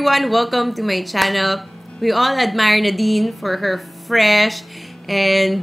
everyone! Welcome to my channel. We all admire Nadine for her fresh and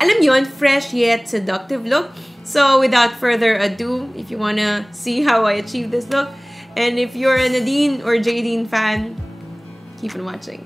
alam yon, fresh yet seductive look. So without further ado, if you wanna see how I achieve this look, and if you're a Nadine or Jadine fan, keep on watching.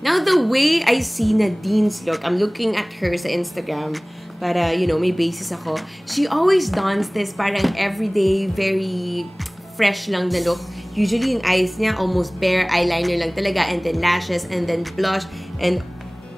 Now, the way I see Nadine's look, I'm looking at her sa Instagram para, you know, may basis ako. She always dons this parang everyday, very fresh lang na look. Usually, yung eyes niya, almost bare eyeliner lang talaga, and then lashes, and then blush, and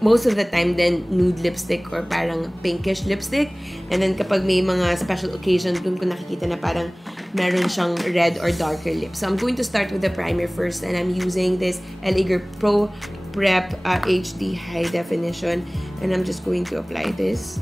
most of the time then nude lipstick or parang pinkish lipstick. And then kapag may mga special occasion, dun ko nakikita na parang meron siyang red or darker lips. So I'm going to start with the primer first and I'm using this Eliger Pro Prep uh, HD High Definition and I'm just going to apply this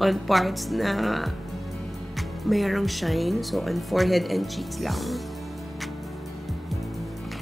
on parts na mayroong shine. So on forehead and cheeks lang.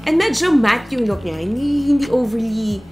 And medyo matte yung look niya. Hindi, hindi overly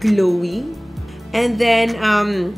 glowy. And then, um,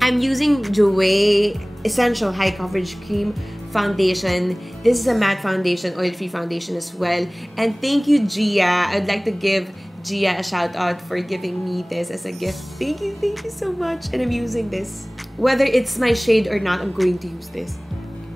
I'm using Jouer Essential High Coverage Cream Foundation. This is a matte foundation, oil-free foundation as well. And thank you, Gia. I'd like to give Gia a shout out for giving me this as a gift. Thank you, thank you so much. And I'm using this. Whether it's my shade or not, I'm going to use this.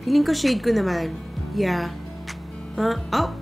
Feeling ko shade ko naman. Yeah. Uh, oh.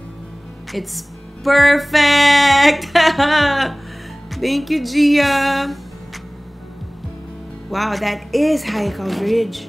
It's perfect! Thank you, Gia. Wow, that is high coverage.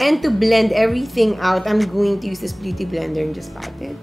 And to blend everything out, I'm going to use this Beauty Blender and just pat it.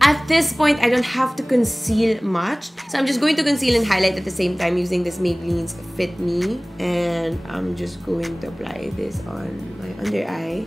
At this point, I don't have to conceal much. So I'm just going to conceal and highlight at the same time using this Maybelline's Fit Me. And I'm just going to apply this on my under eye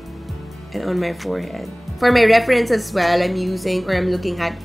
and on my forehead. For my reference as well, I'm using or I'm looking at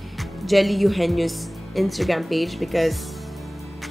Jelly Eugenio's Instagram page because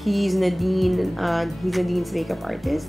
he's Nadine, uh, he's Nadine's makeup artist.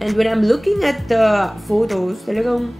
And when I'm looking at the photos, talagang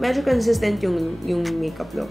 medyo consistent yung, yung makeup look.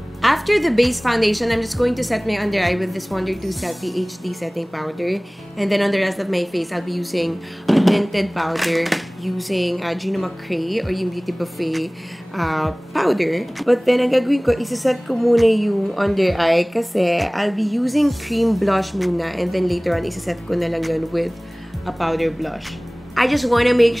After the base foundation, I'm just going to set my under eye with this Wonder 2 Selfie HD setting powder. And then on the rest of my face, I'll be using a tinted powder using uh, Gina McCrae or yung Beauty Buffet uh, powder. But then, ang gagawin ko, isaset ko muna yung under eye kasi I'll be using cream blush muna and then later on, isaset ko na lang yun with a powder blush. I just want to make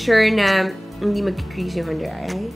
sure na hindi mag-crease yung under eye.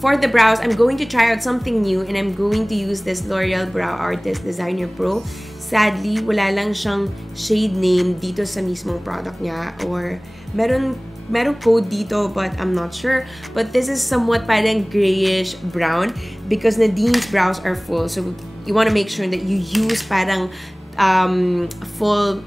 For the brows, I'm going to try out something new and I'm going to use this L'Oreal Brow Artist Designer Pro. Sadly, wala lang siyang shade name dito sa mismong product niya or meron meron code dito but I'm not sure. But this is somewhat parang grayish brown because Nadine's brows are full. So you want to make sure that you use parang um, full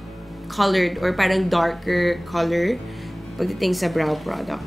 colored or parang darker color pagdating sa brow product.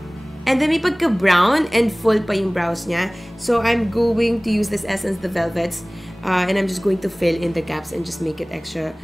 And then may pagka-brown and full pa yung brows niya. So I'm going to use this Essence The Velvets. Uh, and I'm just going to fill in the gaps and just make it extra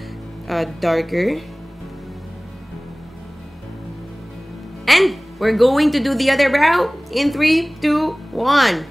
uh, darker. We're going to do the other brow in 3, 2, 1.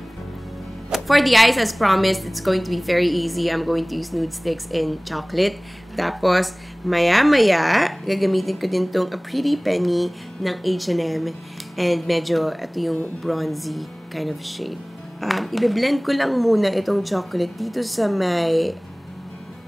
For the eyes, as promised, it's going to be very easy. I'm going to use nude sticks in chocolate. Tapos, maya-maya, gagamitin ko din tong A Pretty Penny ng H&M. And medyo, ito yung bronzy kind of shade. Um, Ibe-blend ko lang muna itong chocolate dito sa may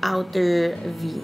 outer V.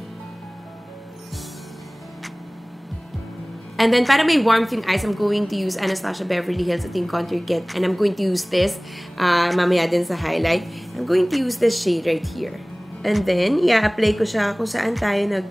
And then, para may warmth yung eyes, I'm going to use Anastasia Beverly Hills. Ito yung contour kit. And I'm going to use this uh, mamaya din sa highlight. I'm going to use this shade right here. And then, yeah, apply ko siya kung saan tayo nag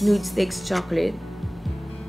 nude sticks chocolate.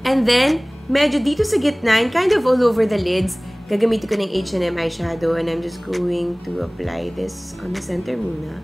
And then, medyo dito sa gitna and kind of all over the lids, gagamitin ko ng H&M eyeshadow and I'm just going to apply this on the center muna.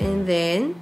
And then,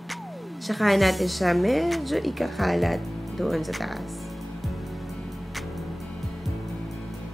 saka natin siya medyo ikakalat doon sa taas.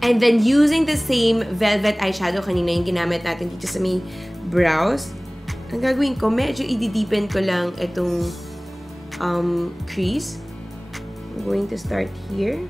And then, using the same velvet eyeshadow kanina yung ginamit natin dito sa may brows, ang gagawin ko, medyo i-deepen ko lang itong um, crease. I'm going to start here.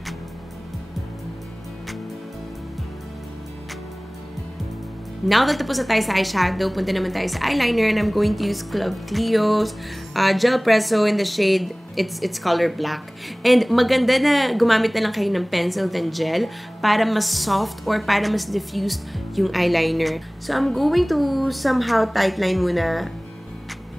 Now that tapos na tayo sa eyeshadow, punta naman tayo sa eyeliner and I'm going to use Club Clio's uh, Gel Presso in the shade it's it's color black. And maganda na gumamit na lang kayo ng pencil than gel para mas soft or para mas diffused yung eyeliner. So I'm going to somehow tightline muna.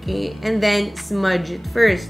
Okay, and then smudge it first.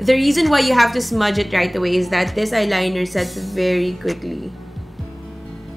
The reason why you have to smudge it right away is that this eyeliner sets very quickly.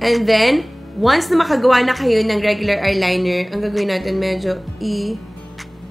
And then, once na makagawa na kayo ng regular eyeliner, ang gagawin natin medyo i-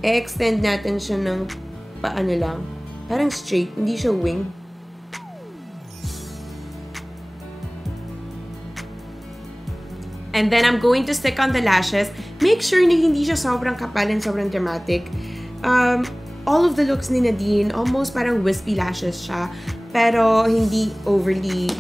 extend natin siya ng paano lang. Parang straight, hindi siya wing. And then I'm going to stick on the lashes. Make sure na hindi siya sobrang kapal and sobrang dramatic. Um, all of the looks ni Nadine, almost parang wispy lashes siya, pero hindi overly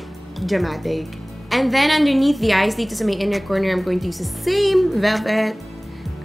dramatic. And then underneath the eyes, dito sa may inner corner, I'm going to use the same velvet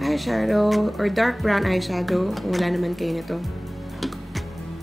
eyeshadow or dark brown eyeshadow kung wala naman kayo nito.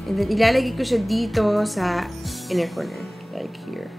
And then ilalagay ko siya dito sa inner corner, like here.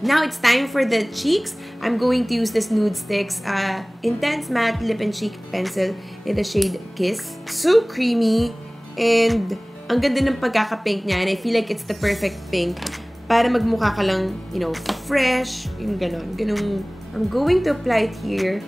Now it's time for the cheeks. I'm going to use this Nude Sticks uh, Intense Matte Lip and Cheek Pencil in the shade Kiss. So creamy and ang ganda ng pagkaka-pink niya and I feel like it's the perfect pink para magmukha ka lang, you know, fresh, yung ganon. Ganong, I'm going to apply it here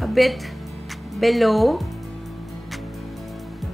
a bit below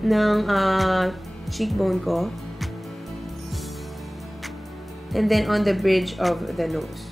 ng uh, cheekbone ko. And then on the bridge of the nose.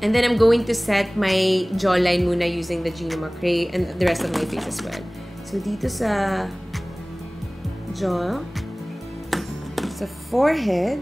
And then I'm going to set my jawline muna using the Gino Macrae and the rest of my face as well. So dito sa jaw, sa forehead,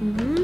mm -hmm.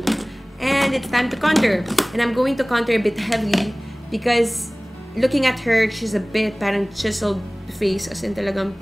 and it's time to contour. And I'm going to contour a bit heavily because looking at her, she's a bit parang chiseled face as in talagang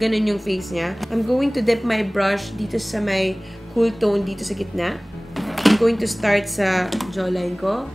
ganun yung face niya. I'm going to dip my brush dito sa may cool tone dito sa gitna. I'm going to start sa jawline ko.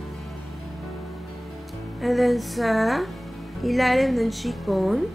And then sa ilalim ng cheekbone.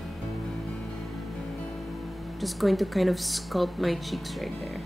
Just going to kind of sculpt my cheeks right there.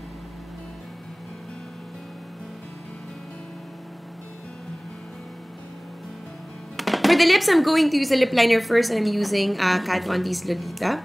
For the lips, I'm going to use a lip liner first and I'm using uh, Kat Von D's Lolita.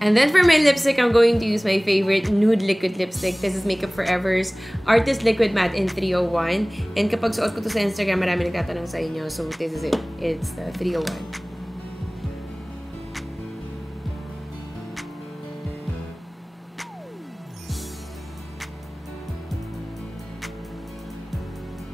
And then for my lipstick, I'm going to use my favorite nude liquid lipstick. This is Makeup Forever's Artist Liquid Matte in 301. And kapag suot ko to sa Instagram, marami nagtatanong sa inyo. So this is it. It's the 301.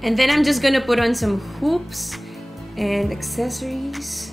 And then I'm just gonna put on some hoops and accessories.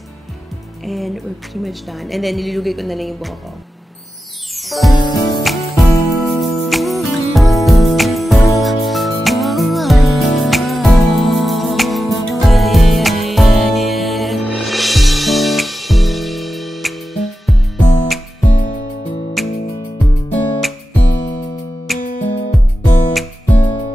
And we're pretty much done. And then nililugay ko na lang yung buhok ko.